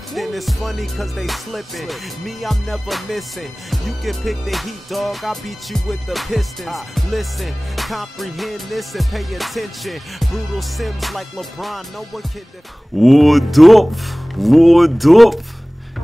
drifting. It's funny cause they slipping. Me, I'm never missing. You can pick the heat, dog. I beat you with the Pistons. Listen, comprehend this and pay attention. Brutal Sims like LeBron, no one can. What up? What up?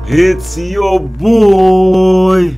It's your boy.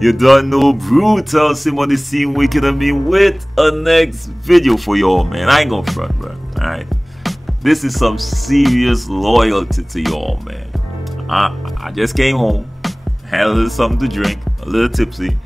You don't know Brutalsim on the scene wicked at me with a next video for y'all, man. I ain't gonna front, bro. Alright. This is some serious loyalty to y'all, man. I, I just came home, had a little something to drink, a little tipsy,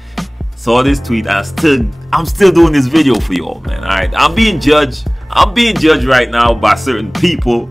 saw this tweet. I still, I'm still doing this video for y'all, man. All right, I'm being judged. I'm being judged right now by certain people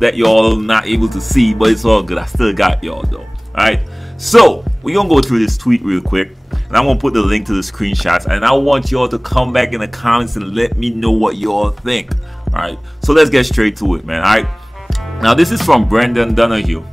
that y'all not able to see, but it's all good. I still got y'all though. All right. So we're gonna go through this tweet real quick, and I'm gonna put the link to the screenshots, and I want y'all to come back in the comments and let me know what y'all think. All right, so let's get straight to it, man. All right, now this is from Brendan Donohue.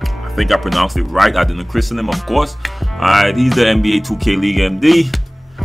I think I pronounced it right. I didn't christen him, of course. All right, he's the NBA 2K League MD.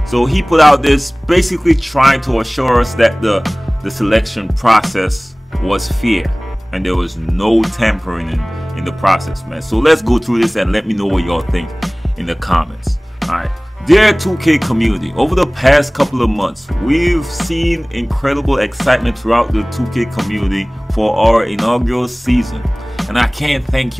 So he put out this basically trying to assure us that the the selection process was fair and there was no tampering in, in the process, man. So let's go through this and let me know what y'all think in the comments. All right. Dear 2K community, over the past couple of months, we've seen incredible excitement throughout the 2K community for our inaugural season, and I can't thank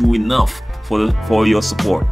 you enough for, the, for your support.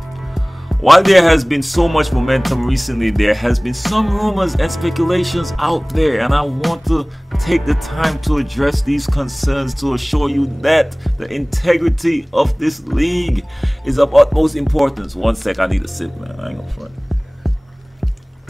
While there has been so much momentum recently, there has been some rumors and speculations out there, and I want to take the time to address these concerns to assure you that the integrity of this league is of utmost importance. One sec, I need a sip, man. I ain't gonna front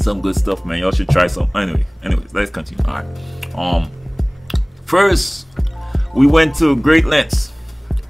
some good stuff, man. Y'all should try some. Anyway, anyways, let's continue. All right. Um, first, we went to great lengths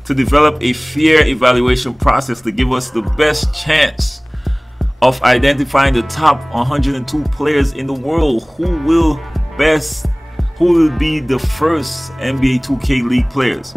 to develop a fair evaluation process to give us the best chance of identifying the top 102 players in the world who will best who will be the first NBA 2K League players.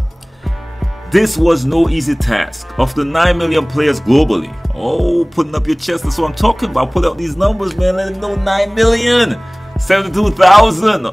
This was no easy task. Of the 9 million players globally, oh, putting up your chest, that's what I'm talking about. Put out these numbers, man. Let them know 9 million. 72,000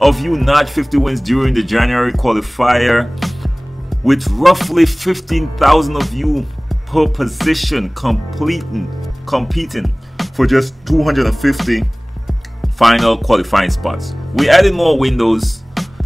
of you notched 50 wins during the January qualifier, with roughly 15,000 of you per position completing, competing for just 250 final qualifying spots. We added more windows,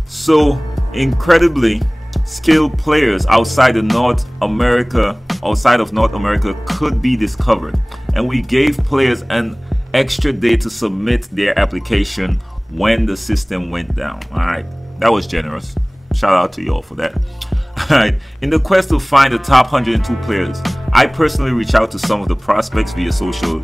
so incredibly skilled players outside of North America, outside of North America could be discovered. And we gave players an extra day to submit their application when the system went down. All right, that was generous. Shout out to y'all for that. All right, in the quest to find the top 102 players, I personally reached out to some of the prospects via social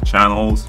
channels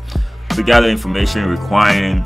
to gather information requiring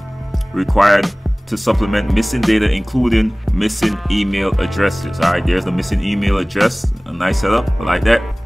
required to supplement missing data, including missing email addresses. All right, there's the missing email address. A nice setup. I like that.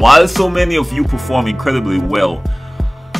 While so many of you perform incredibly well,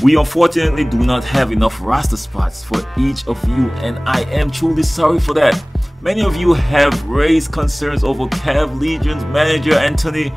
we unfortunately do not have enough roster spots for each of you, and I am truly sorry for that. Many of you have raised concerns over Cav Legion's manager Anthony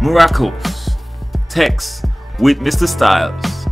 Miracles text with Mr. Styles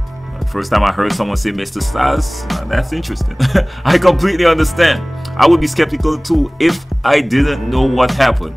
First time I heard someone say Mr. Styles, uh, that's interesting. I completely understand. I would be skeptical too if I didn't know what happened.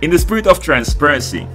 In the spirit of transparency,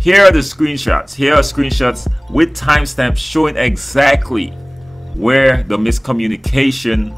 here are the screenshots. Here are screenshots with timestamps showing exactly where the miscommunication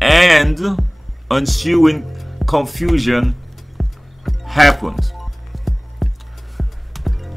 and ensuing confusion happened.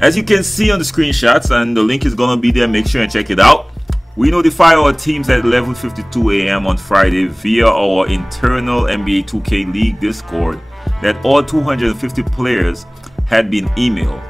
As you can see on the screenshots, and the link is gonna be there, make sure and check it out. We notify our teams at 11.52 a.m. on Friday via our internal NBA 2K League Discord that all 250 players had been emailed.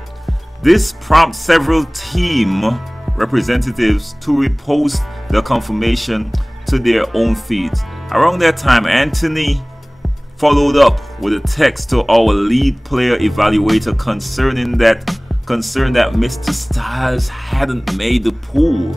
This prompts several team representatives to repost the confirmation to their own feeds. Around that time, Anthony followed up with a text to our lead player evaluator concerning that concerned that Mr. Styles hadn't made the pool.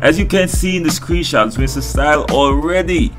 As you can see in the screenshots, Mr. Styles already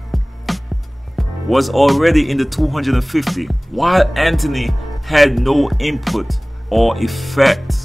was already in the 250 while Anthony had no input or effect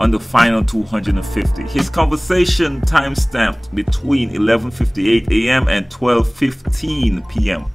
on the final 250. His conversation time stamped between 11:58 a.m. and 12:15 p.m.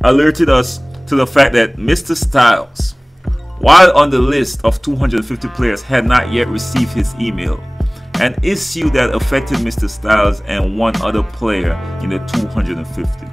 alerted us to the fact that Mr. Styles while on the list of 250 players had not yet received his email, an issue that affected Mr. Styles and one other player in the 250.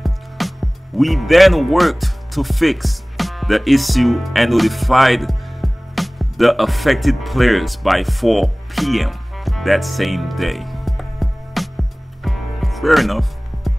We then worked to fix the issue and notified the affected players by 4 p.m. that same day. Fair enough.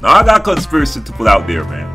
Now I got conspiracy to put out there, man.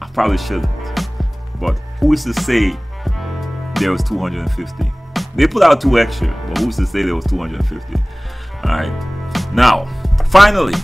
I probably shouldn't. But who is to say there was 250? They put out two extra, but who's to say there was 250? Alright. Now, finally,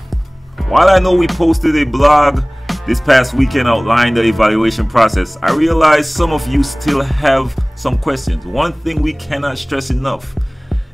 while I know we posted a blog this past weekend outlined the evaluation process, I realize some of you still have some questions. One thing we cannot stress enough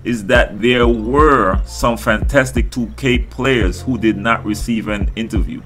is that there were some fantastic 2K players who did not receive an interview.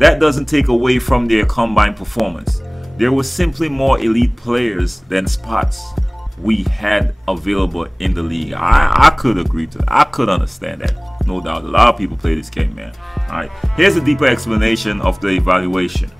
That doesn't take away from their combined performance. There were simply more elite players than spots we had available in the league. I, I could agree to that. I could understand that no doubt. A lot of people play this game, man. All right, here's a deeper explanation of the evaluation.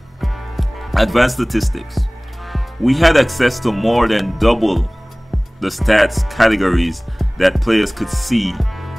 Advanced statistics. We had access to more than double the stats categories that players could see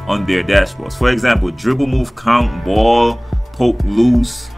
on their dashboards. For example, dribble move count, ball, poke loose,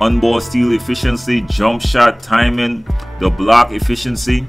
on ball steal efficiency, jump shot timing, the block efficiency.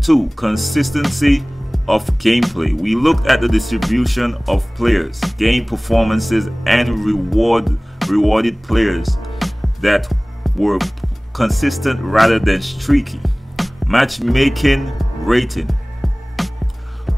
Two, consistency of gameplay. We looked at the distribution of players, game performances, and reward rewarded players that were consistent rather than streaky. Matchmaking rating.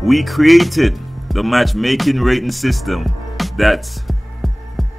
We created the matchmaking rating system that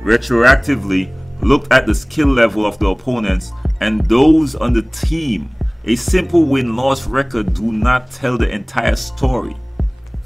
retroactively looked at the skill level of the opponents and those on the team a simple win-loss record do not tell the entire story.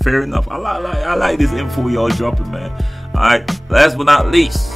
Fair enough. I like, I like this info y'all dropping, man. Alright, last but not least,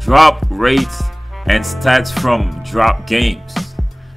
drop rates and stats from drop games.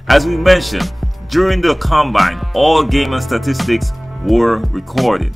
As we mentioned, during the combine, all game and statistics were recorded.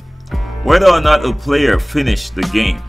Whether or not a player finished the game,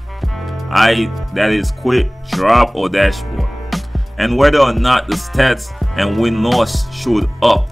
I that is quit, drop, or dashboard and whether or not the stats and win-loss showed up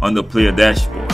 on the player dashboard.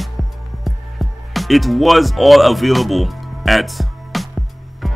It was all available at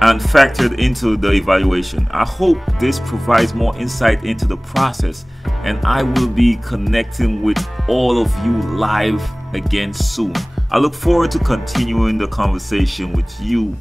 and factored into the evaluation. I hope this provides more insight into the process and I will be connecting with all of you live again soon. I look forward to continuing the conversation with you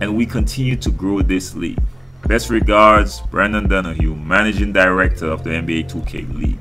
and we continue to grow this league. Best regards, Brendan Donohue, Managing Director of the NBA 2K League.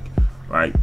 Right?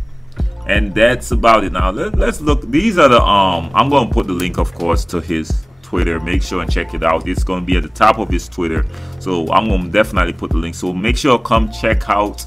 And that's about it. Now let, us look. These are the um. I'm gonna put the link, of course, to his Twitter. Make sure and check it out. It's gonna be at the top of his Twitter. So I'm gonna definitely put the link. So make sure come check out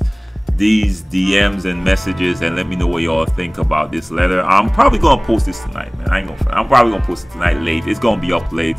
these DMs and messages and let me know what y'all think about this letter. I'm probably gonna post this tonight, man. I ain't gonna. I'm probably gonna post it tonight late. It's gonna be up late.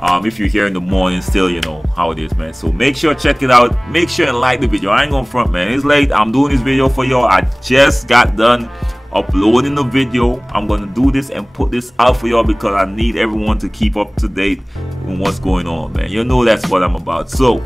Um, if you're here in the morning, still, you know how it is, man. So make sure check it out. Make sure and like the video. I ain't gonna front, man. It's late. I'm doing this video for y'all. I just got done uploading the video. I'm gonna do this and put this out for y'all because I need everyone to keep up to date on what's going on, man. You know that's what I'm about. So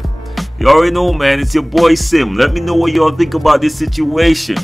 you already know, man. It's your boy Sim. Let me know what y'all think about this situation.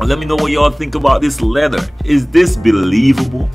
Let me know what y'all think about this letter. Is this believable?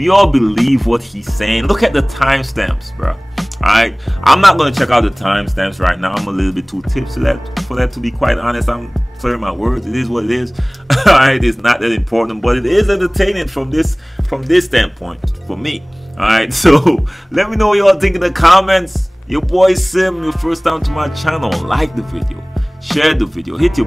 Do y'all believe what he's saying? Look at the timestamps, bro. Alright, I'm not gonna check out the timestamps right now. I'm a little bit too tipsy that for that to be quite honest. I'm sorry my words. It is what it is. Alright, it's not that important, but it is entertaining from this from this standpoint for me. Alright, so let me know what y'all think in the comments. Your boy Sim, your first time to my channel, like the video, share the video, hit your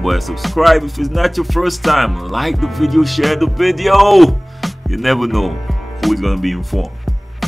boy subscribe if it's not your first time. Like the video, share the video. You never know who's gonna be informed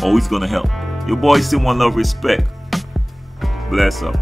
always gonna help. Your boy still want love respect. Bless up.